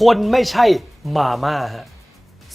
คนไม่ใช่มาม่าฮะ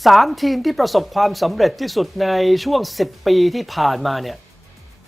สามทีมที่ประสบความสำเร็จที่สุดในช่วง 10 ปีที่ผ่านมาเนี่ย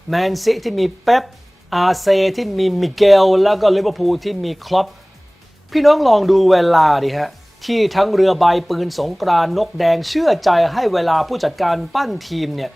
แมนซีที่มีเป๊ปอาร์เซที่มีมิเกล แล้วก็ลิเวอร์พูลที่มีคลอปพี่น้องลองดูเวลาดิฮะที่ทั้งเรือใบปืนสงกรานนกแดงเชื่อใจให้เวลาผู้จัดการปั้นทีมเนี่ย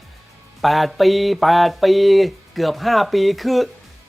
8ปี 8 ปี เกือบ 5 ปีคือ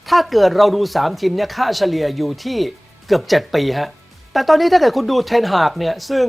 ถ้าเกิดเราดู 3 ทีมเนี่ยค่าเฉลี่ยอยู่ที่เกือบ 7 ปีฮะ แต่ตอนนี้ถ้าเกิดคุณดูเทนฮากเนี่ยซึ่ง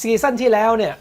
ซีซั่นที่แล้วเนี่ย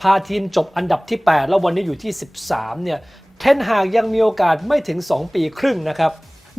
พาทีมจบอันดับที่ 8 แล้ววันนี้อยู่ที่ 13เนี่ยเทนฮากยังมีโอกาสไม่ถึง 2 ปีครึ่งนะครับ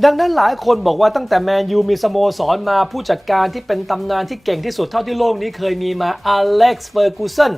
ดังนั้นหลายคนบอกว่าตั้งแต่แมนยูมีสโมสรมาผู้จัดการที่เป็นตำนานที่เก่งที่สุดเท่าที่โลกนี้เคยมีมาอเล็กซ์เฟอร์กูสัน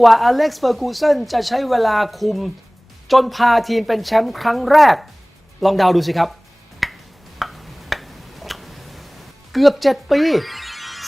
กว่าอเล็กซ์เฟอร์กูสันจะใช้เวลาคุม จนพาทีมเป็นแชมป์ครั้งแรก ลองเดาดูสิครับ เกือบ 7 ปี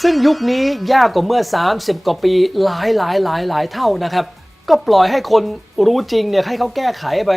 ซึ่งยุคนี้ยากกว่าเมื่อ 30 กว่าปีหลายหลายหลายหลายเท่านะครับ ก็ปล่อยให้คนรู้จริงเนี่ยให้เขาแก้ไขไป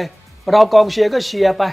เรากองเชียร์ก็เชียร์ไป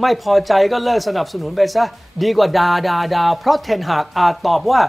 ไม่พอใจก็เลิกสนับสนุนไปซะ ดีกว่าดาดาดาเพราะเทนหากอาจตอบว่า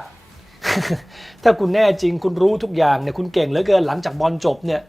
ถ้าคุณแน่จริงคุณรู้ทุกอย่างเนี่ยคุณเก่งเหลือเกินหลังจากบอลจบเนี่ย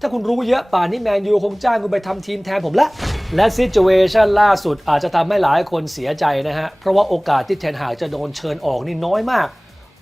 ถ้าคุณรู้เยอะป่านนี้แมนยูคงจ้างคุณไปทำทีมแทนผมละและซิจูเอชันล่าสุดอาจจะทำให้หลายคนเสียใจนะฮะเพราะว่าโอกาสที่เทนหากจะโดนเชิญออกนี่น้อยมาก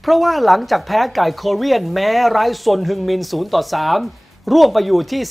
เพราะว่าหลังจากแพ้ไก่โคเรียนแม้ไร้ซนฮึงมิน 0 ต่อ 3 ร่วงไปอยู่ที่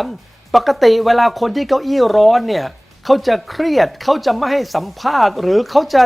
13 ปกติเวลาคนที่เก้าอี้ร้อนเนี่ยเขาจะเครียดเขาจะไม่ให้สัมภาษณ์ หรือเขาจะ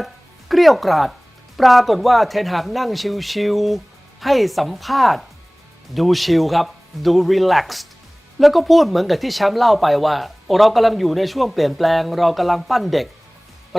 เกลี้ยกราด ปรากฏว่าเทนหากนั่งชิลๆให้สัมภาษณ์ ดูชิลครับ ดูรีแลกซ์แล้วก็พูดเหมือนกับที่แชมป์เล่าไปว่า เรากำลังอยู่ในช่วงเปลี่ยนแปลง เรากำลังปั้นเด็ก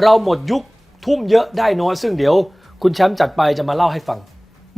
เราหมดยุคทุ่มเยอะได้น้อยซึ่งเดี๋ยว คุณแชมป์จัดไปจะมาเล่าให้ฟัง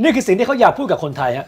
นี่คือสิ่งที่เขาอยากพูดกับคนไทยฮะ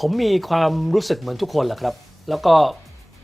ผมมีความรู้สึกเหมือนทุกคนแหละครับ แล้วก็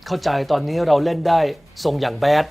เข้าใจตอนนี้เราเล่นได้ทรงอย่างแบด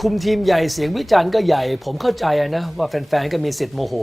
คุมทีมใหญ่เสียงวิจารณ์ก็ใหญ่ ผมเข้าใจนะว่าแฟนๆก็มีสิทธิ์โมโห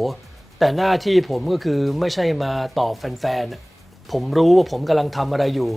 แต่หน้าที่ผมก็คือไม่ใช่มาตอบแฟนๆผมรู้ว่าผมกำลังทำอะไรอยู่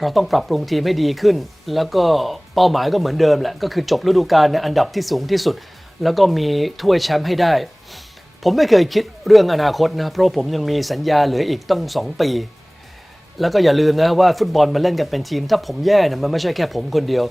เราต้องปรับปรุงทีมให้ดีขึ้น แล้วก็เป้าหมายก็เหมือนเดิมแหละก็คือจบฤดูกาลในอันดับที่สูงที่สุด แล้วก็มีถ้วยแชมป์ให้ได้ ผมไม่เคยคิดเรื่องอนาคตนะ เพราะผมยังมีสัญญาเหลืออีกต้องสองปี แล้วก็อย่าลืมนะว่าฟุตบอลมันเล่นกันเป็นทีม ถ้าผมแย่เนี่ยมันไม่ใช่แค่ผมคนเดียว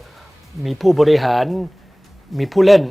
มีผู้บริหาร มีผู้เล่น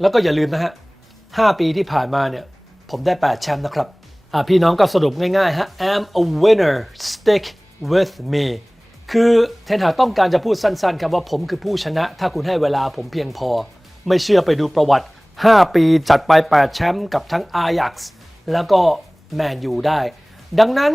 แล้วก็อย่าลืมนะฮะ5ปีที่ผ่านมาเนี่ยผมได้ 8 แชมป์นะครับอะพี่น้องก็สรุปง่ายๆฮะ I'm a winner stick with me คือเทนหาต้องการจะพูดสั้นๆครับว่าผมคือผู้ชนะ ถ้าคุณให้เวลาผมเพียงพอ ไม่เชื่อไปดูประวัติ 5 ปีจัดไป 8 แชมป์กับทั้งอายักซ์แล้วก็แมนยูได้ ดังนั้น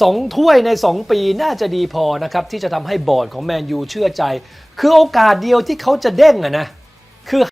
สองถ้วยใน 2 ปีน่าจะดีพอนะครับที่จะทำให้บอร์ดของแมนยูเชื่อใจ คือโอกาสเดียวที่เขาจะเด้งอะนะคือ